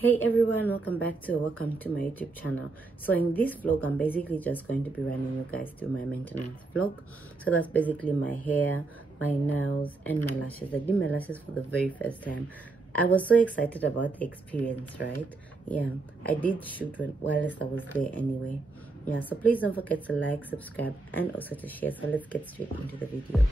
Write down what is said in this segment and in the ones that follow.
hey everyone welcome back to welcome to my youtube channel. So in this vlog i'm basically just going to be running you guys through my maintenance vlog. So that's basically my hair my nails and my lashes. I did my lashes for the very first time. I was so excited about the experience right? Yeah i did shoot when whilst i was there anyway. Yeah so please don't forget to like subscribe and also to share. So let's get straight into the video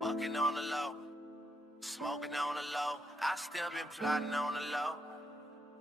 Walking on the low, smoking on the low. I still been plotting on the low,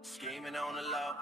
scheming on the low.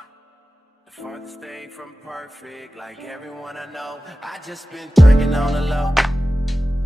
The farthest thing from perfect, like everyone I know. I just been drinking on the low,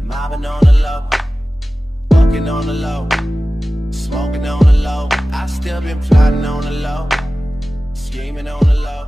mobbing on the low, walking on the low, smoking on the low. I still been plotting on the low, scheming on the low.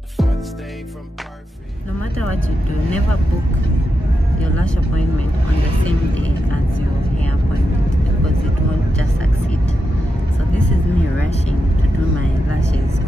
The farthest thing from perfect. No matter what you do, never book your lash appointment on the same day as your hair appointment because it won't just succeed. So this is me rushing to do my lashes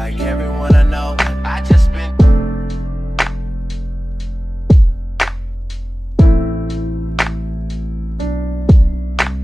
like everyone I know. I just been.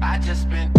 I just been.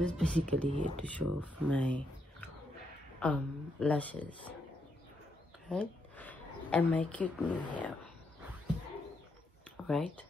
Just basically here to show off my um lashes right and my cute new hair right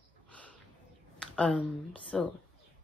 um so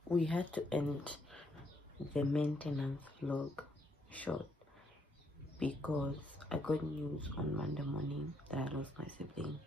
we had to end the maintenance vlog short because i got news on monday morning that i lost my sibling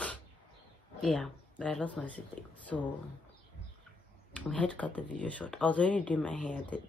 yeah i lost my sibling so we had to cut the video short. I was already doing my hair the,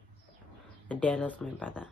the day I lost my brother.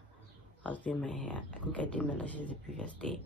I was doing my hair. I think I did my lashes the previous day.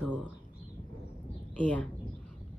So, yeah.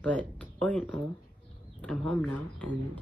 But all in all, I'm home now and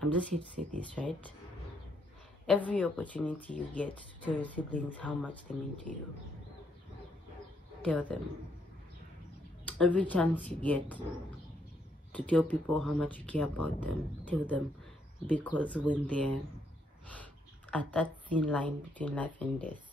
I'm just here to say this, right? Every opportunity you get to tell your siblings how much they mean to you, tell them. Every chance you get to tell people how much you care about them, tell them because when they're at that thin line between life and death,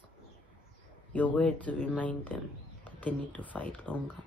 your words remind them that they need to fight longer.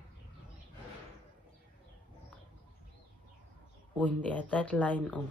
When they're that line of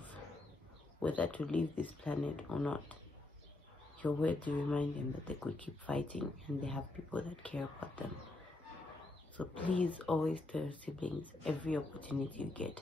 whether to leave this planet or not, your words remind them that they could keep fighting and they have people that care about them. So please always tell your siblings every opportunity you get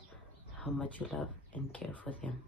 how much you love and care for them.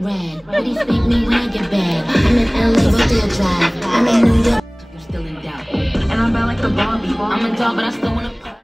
Red, what do you think me when I get bad? I'm in LA, Rodeo Drive. I'm in New York. You're still in doubt. And I'm bad like the Barbie. I'm a dog, but I still wanna pop.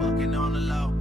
Walking on the low,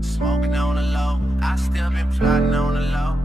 smoking on the low. I still been plotting on the low,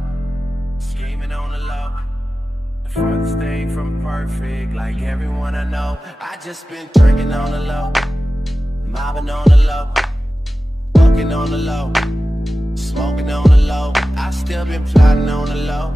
scheming on the low. The farthest thing from perfect, like everyone I know. I just been drinking on the low, mobbing on the low, walking on the low. Smoking on the low, I still been plotting on the low,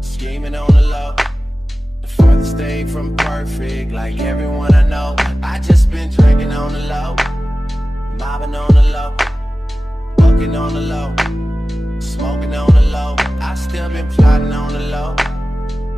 scheming on the low. The farthest thing from perfect, like everyone I know. I just been drinking on the low, mobbing on the low, walking on the low, smoking on the low. I still been plotting on the low,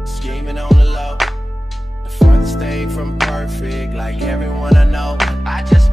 scheming on the low. The farthest thing from perfect, like everyone I know. I just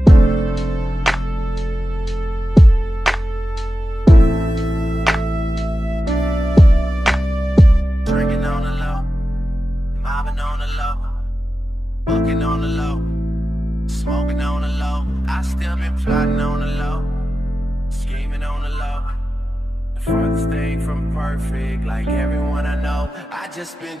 Farthest from perfect, like everyone I know. I just been.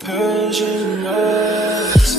Persian rose,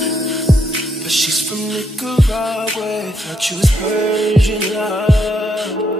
but she's from Nicaragua. Thought you was Persian love.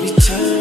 We turning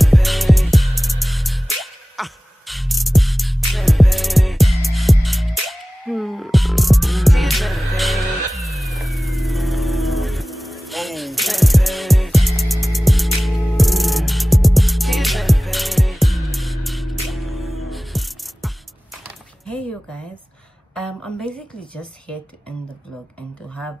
guys, um, I'm basically just here to end the vlog and to have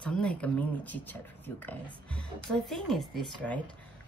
some like a mini chit chat with you guys. So the thing is this, right?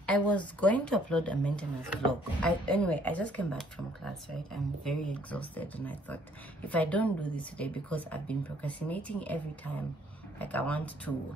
I was going to upload a maintenance vlog. I anyway, I just came back from class, right? I'm very exhausted and I thought if I don't do this today because I've been procrastinating every time, like I want to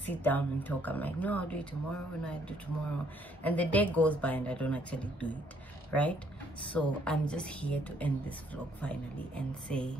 sit down and talk. I'm like, no, I'll do it tomorrow and I do tomorrow. And the day goes by and I don't actually do it, right? So I'm just here to end this vlog finally and say,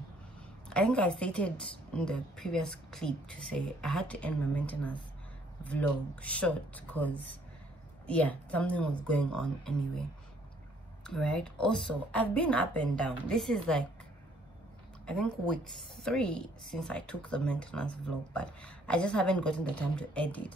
I think I stated in the previous clip to say I had to end my maintenance vlog short because, yeah, something was going on anyway, right? Also, I've been up and down. This is like I think week three since I took the maintenance vlog, but I just haven't gotten the time to edit,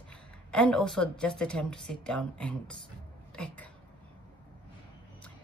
and also just the time to sit down and like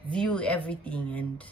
view everything and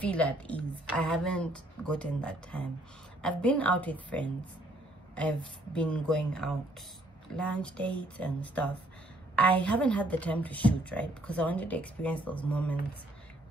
feel at ease. I haven't gotten that time. I've been out with friends. I've been going out lunch dates and stuff. I haven't had the time to shoot, right? Because I wanted to experience those moments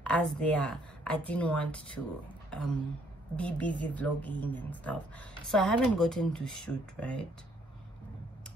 as they are. I didn't want to um be busy vlogging and stuff. So i haven't gotten to shoot right?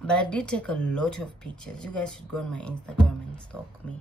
But i did take a lot of pictures. You guys should go on my instagram and stalk me.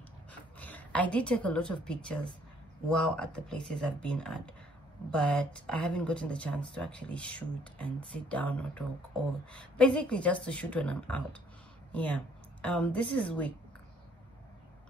I did take a lot of pictures while at the places i've been at but i haven't gotten the chance to actually shoot and sit down or talk or basically just to shoot when i'm out. Yeah. Um this is week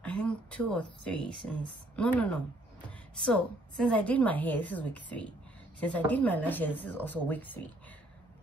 i think two or three since no no no. So since i did my hair this is week three since I did my lashes, this is also week three.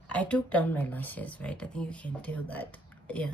I took down my lashes, right? I think you can tell that. Yeah.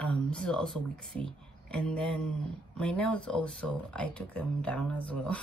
Um, this is also week three. And then my nails also, I took them down as well.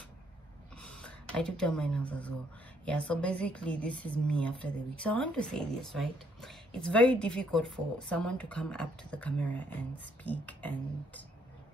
I took down my nails as well. Yeah, so basically this is me after the week. So I want to say this, right? It's very difficult for someone to come up to the camera and speak and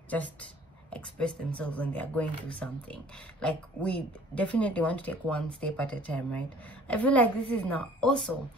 just express themselves when they are going through something. Like we definitely want to take one step at a time right? I feel like this is now also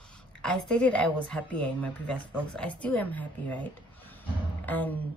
i stated i was happier in my previous vlogs. I still am happy right? And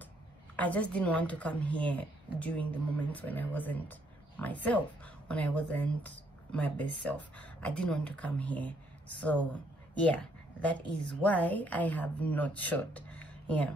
i just didn't want to come here during the moments when i wasn't myself when i wasn't my best self. I didn't want to come here. So yeah that is why i have not shot. Yeah.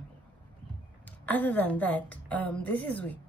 Other than that um this is week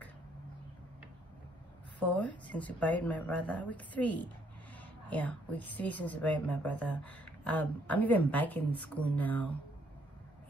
four since we buried my brother. Week three. Yeah week three since we buried my brother. Um i'm even back in school now.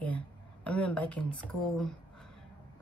Yeah i'm even back in school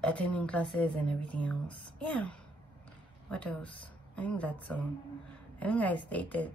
attending classes and everything else. Yeah what else? I think that's all. I think i stated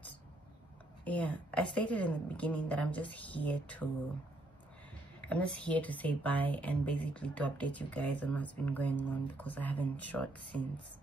yeah i stated in the beginning that i'm just here to i'm just here to say bye and basically to update you guys on what's been going on because i haven't shot since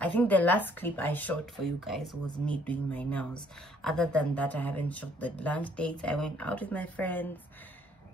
i think the last clip i shot for you guys was me doing my nails. Other than that i haven't shot the lunch dates. I went out with my friends.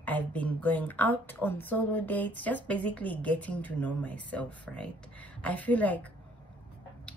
I've been going out on solo dates just basically getting to know myself right? I feel like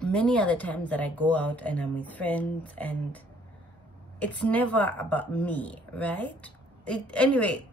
many other times that i go out and i'm with friends and it's never about me right? It anyway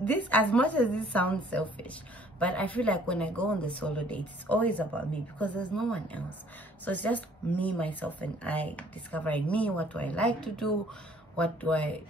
this as much as this sounds selfish but i feel like when i go on the solo date it's always about me because there's no one else. So it's just me myself and i discovering me what do i like to do what do i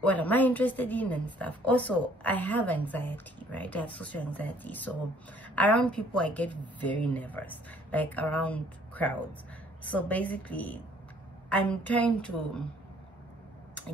what am i interested in and stuff. Also i have anxiety right? I have social anxiety. So around people i get very nervous like around crowds. So basically i'm trying to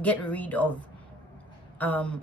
get rid of um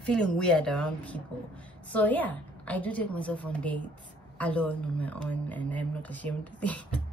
feeling weird around people. So yeah i do take myself on dates alone on my own and i'm not ashamed to say it.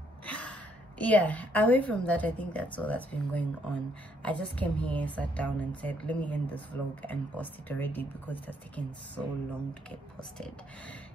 Yeah away from that i think that's all that's been going on. I just came here sat down and said let me end this vlog and post it already because it has taken so long to get posted.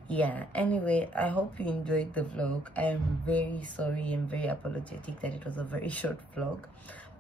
Yeah anyway i hope you enjoyed the vlog. I am very sorry and very apologetic that it was a very short vlog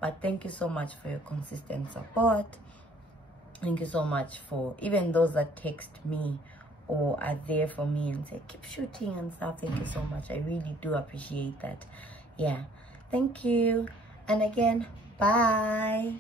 but thank you so much for your consistent support. Thank you so much for even those that text me or are there for me and say keep shooting and stuff. Thank you so much. I really do appreciate that. Yeah. Thank you. And again bye